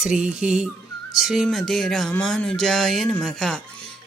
श्रीः श्रीमते रामानुजाय नमः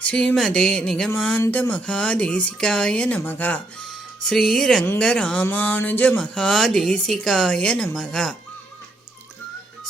श्रीमते निगमान्तमहादेशिकाय नमः श्रीरङ्गरामानुजमहादेशिकाय नमः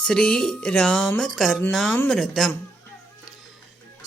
श्रीरामकर्णामृतम्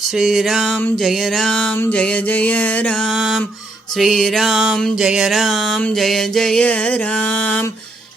श्रीराम जय राम जय जय राम श्रीराम जय राम जय जय राम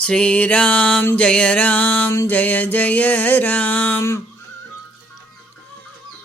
श्रीराम जय राम जय जय राम।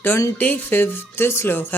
ट्वेण्टि फिफ्त् श्लोक।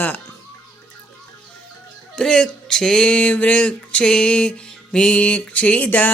वृक्षे वृक्षे वीक्षिता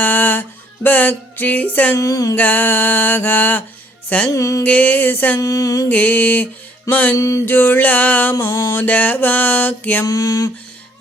भक्षिसङ्गाः सङ्गे सङ्गे मञ्जुळामोदवाक्यं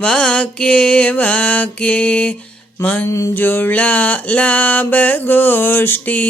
वाक्ये वाक्ये मञ्जुळा लाभगोष्ठी।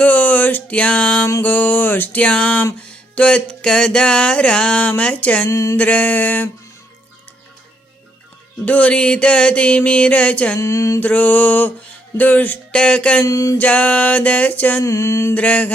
गोष्ठ्यां गोष्ठ्यां त्वत्कदा रामचन्द्र। दुरिततिमिरचन्द्रो दुष्टकञ्जादचन्द्रः।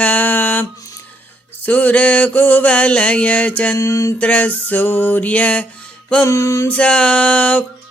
सुरकुवलयचन्द्रसूर्य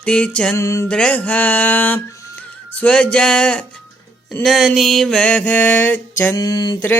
वंसाप्तिचन्द्रः स्वजननिवह चन्द्र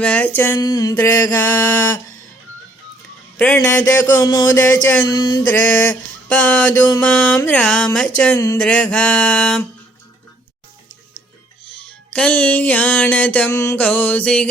शत्रुराजीवचन्द्रः प्रणतकुमुदचन्द्र पादु मां रामचन्द्रः कल्याणतं कौशिक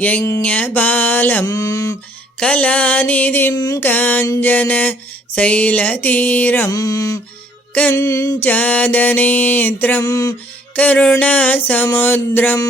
यज्ञबालं कलानिधिं काञ्जन शैलतीरं कञ्चादनेत्रं करुणासमुद्रं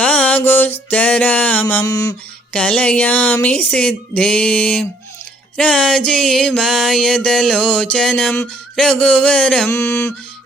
कागुस्तरामं कलयामि सिद्धे। राजीवायदलोचनं रघुवरं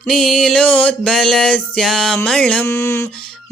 नीलोद्बलश्यामलं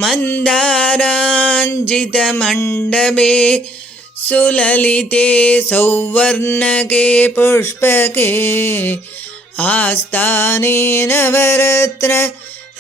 मन्दाराञ्जितमण्डपे सुललिते सौवर्णके पुष्पके आस्थाने नवरत्न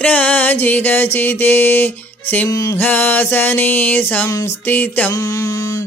राजिगचिते सिंहासने संस्थितम्।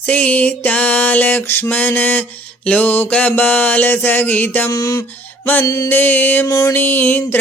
सीतालक्ष्मण लोकबालसहितं वन्दे मुनीन्द्रास्पतम्।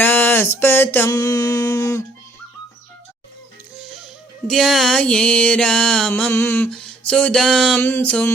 ध्याये रामं सुदांसुं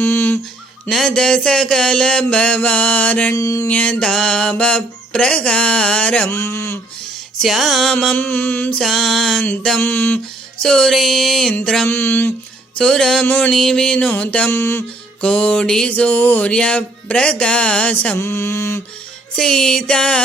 नदसकलभवारण्यदाभप्रकारं श्यामं शान्तं सुरेन्द्रं सुरमुनिविनुतं कोडिसूर्यप्रकाशं सीतासौमित्रिसेव्यं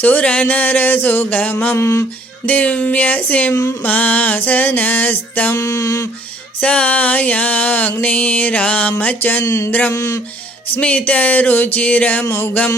सुरनरसुगमं दिव्यसिंहासनस्थं सायाग्ने रामचन्द्रं स्मितरुचिरमुगं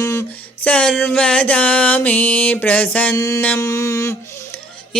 सर्वदा मे प्रसन्नम्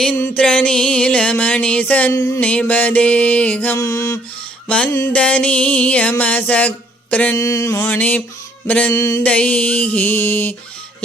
इन्द्रनीलमणिसन्निबदेहं वन्दनीयमसकृन्मुनिवृन्दैः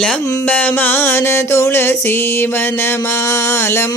लम्बमानतुलसीवनमालं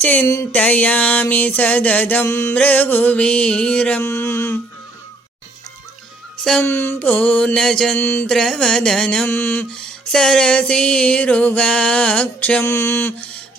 चिन्तयामि सददं रघुवीरम्। सम्पूर्णचन्द्रवदनं सरसीरुगाक्षं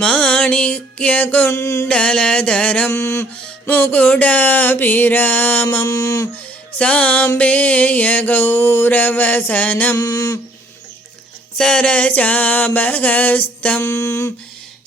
माणिक्यकुण्डलधरं मुकुडाभिरामं साम्बेयगौरवसनं सरचाबहस्तं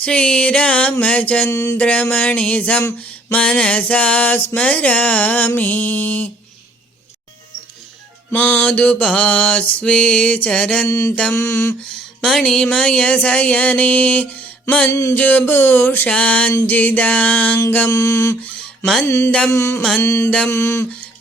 श्रीरामचन्द्रमणिसं मनसा स्मरामि। माधुपास्वे चरन्तं मणिमयशयने मञ्जुभूषाञ्जिदाङ्गं मन्दं मन्दं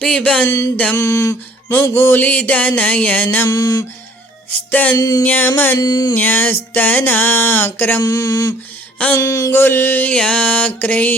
पिबन्दं मुकुलितनयनं स्तन्यमन्यस्तनाक्रम् अङ्गुल्याक्रै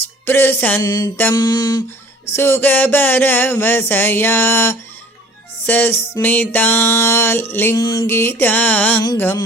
स्पृशन्तं सुखभरवसया सस्मितालिङ्गिताङ्गं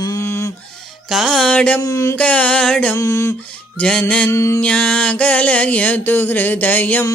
काडं काडं जनन्याकलयतु हृदयं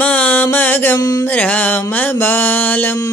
मामगं रामबालम्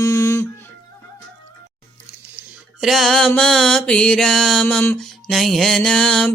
रामापि रामं नयनाभिरामं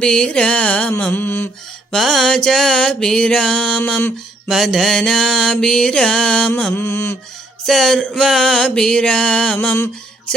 वाचाभिरामं वदनाभिरामं सर्वाभिरामं च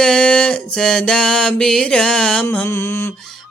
सदाभिरामं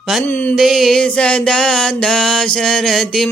वन्दे सदा दाशरथिं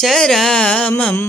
च रामम्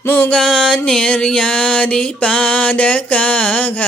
रासब्दोच्चारमात्रेण मुगान्यर्यादिपादकाः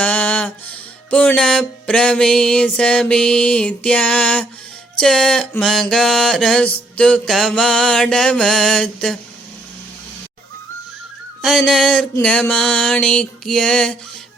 पुनः प्रवेशभीत्या च मगारस्तु कवाडवत् अनर्गमाणिक्य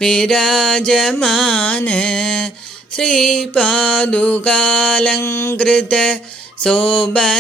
विराजमान श्रीपादुकालङ्कृत शोभनाभ्याम्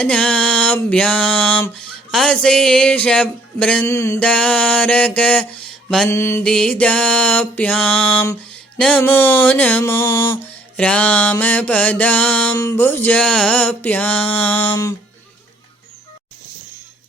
अशेषबृन्दारक वन्दिदाभ्यां नमो नमो रामपदाम्बुजाभ्याम्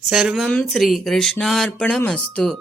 सर्वं श्रीकृष्णार्पणमस्तु।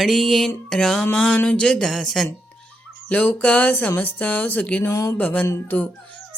अडियेन् रामानुजदासन्। लोका समस्ता सुखिनो भवन्तु।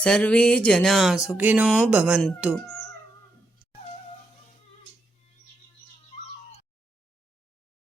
सर्वे जना सुखिनो भवन्तु